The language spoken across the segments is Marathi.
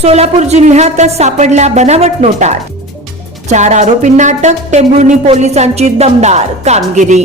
सोलापूर जिल्ह्यात सापडल्या बनावट नोटा चार आरोपींना अटक टेंभुर्णी पोलिसांची दमदार कामगिरी.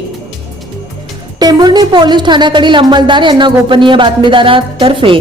टेंभुर्णी पोलीस ठाण्याकडील अंमलदार यांना गोपनीय बातमीदारातर्फे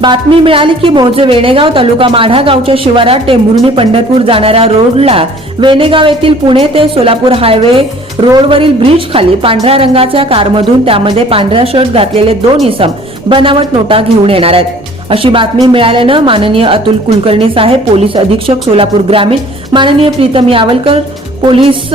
बातमी मिळाली की मोजे वेणेगाव तालुका माढा गावच्या शिवारात टेंभुर्णी पंढरपूर जाणाऱ्या रोडला वेणेगाव येथील पुणे ते सोलापूर हायवे रोडवरील ब्रिज खाली पांढऱ्या रंगाच्या कारमधून त्यामध्ये पांढरा शर्ट घातलेले दोन इसम बनावट नोटा घेऊन येणार आहेत. अशी बातमी मिळाल्यानं माननीय अतुल कुलकर्णी साहेब पोलीस अधीक्षक सोलापूर ग्रामीण माननीय Pritam Yavalkar police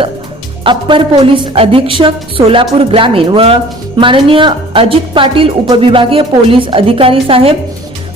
upper police अधीक्षक सोलापूर ग्रामीण व माननीय अजित पाटील उपविभागीय पोलीस अधिकारी साहेब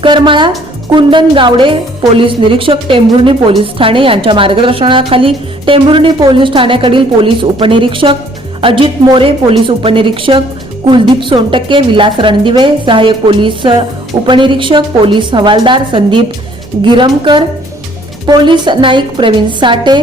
करमाळा कुंदन गावडे पोलीस निरीक्षक टेंभुर्णी पोलीस ठाणे यांच्या मार्गदर्शनाखाली टेंभुर्णी पोलीस ठाण्याकडील पोलीस उपनिरीक्षक अजित मोरे पोलीस उपनिरीक्षक कुलदीप सोनटक्के विलास रणदिवे सहाय्यक पोलीस उपनिरीक्षक पोलीस हवालदार संदीप गिरमकर पोलीस नाईक प्रवीण साठे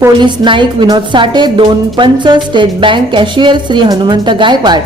पोलीस नाईक विनोद साठे दोन पंच state bank cashier Shri Hanumant Gaikwad.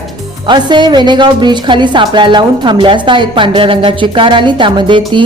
असे वेनेगाव ब्रिज खाली सापळा लावून थांबले असता एक पांढऱ्या रंगाची कार आली. त्यामध्ये ती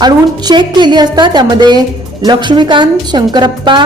अडवून चेक केली असता त्यामध्ये लक्ष्मीकांत शंकरप्पा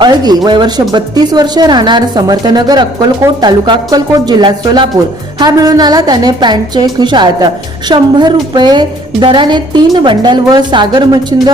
अळगी वय वर्ष बत्तीस वर्ष राहणार समर्थनगर अक्कलकोट तालुका अक्कलकोट जिल्हा सोलापूर. हा मिळून आला त्याने पॅन्टचे खिशात. शंभर रुपये दराने तीन बंडल व सागर मच्छिंद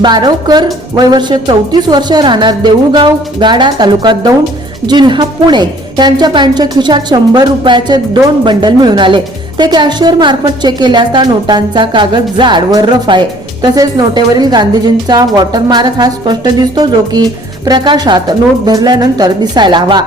बारोकर वय वर्ष चौतीस वर्ष राहणार देऊळगाव गाडा तालुका दौंड जिल्हा पुणे. यांच्या पॅन्टच्या खिशात शंभर रुपयाचे दोन बंडल मिळून आले. ते कॅशियर मार्फत चेक केले असता नोटांचा कागद जाड व रफ आहे. तसेच नोटेवरील गांधीजींचा वॉटरमार्क हा स्पष्ट दिसतो जो की प्रकाशात नोट धरल्यानंतर दिसायला हवा.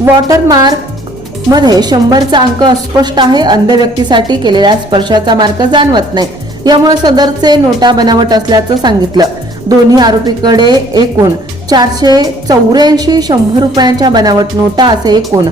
वॉटरमार्कमध्ये शंभरचा अंक अस्पष्ट आहे अंध व्यक्तीसाठी केलेल्या स्पर्शाचा मार्क जाणवत नाही. यामुळे सदरचे नोटा बनावट असल्याचं सांगितलं. दोन्ही आरोपीकडे एकूण चारशे चौऱ्याऐंशी शंभर रुपयांच्या बनावट नोटा असे एकूण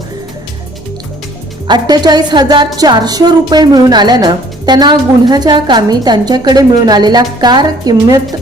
अठ्ठेचाळीस हजार चारशे रुपये मिळून आल्यानं त्यांना गुन्ह्याच्या कामी त्यांच्याकडे मिळून आलेल्या कार किंमत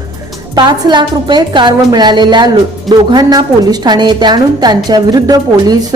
पाच लाख रुपये कार व मिळालेल्या दोघांना पोलीस ठाणे येथे आणून त्यांच्या विरुद्ध पोलीस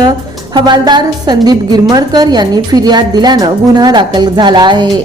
हवालदार संदीप गिरमरकर यांनी फिर्याद दिल्यानं गुन्हा दाखल झाला आहे.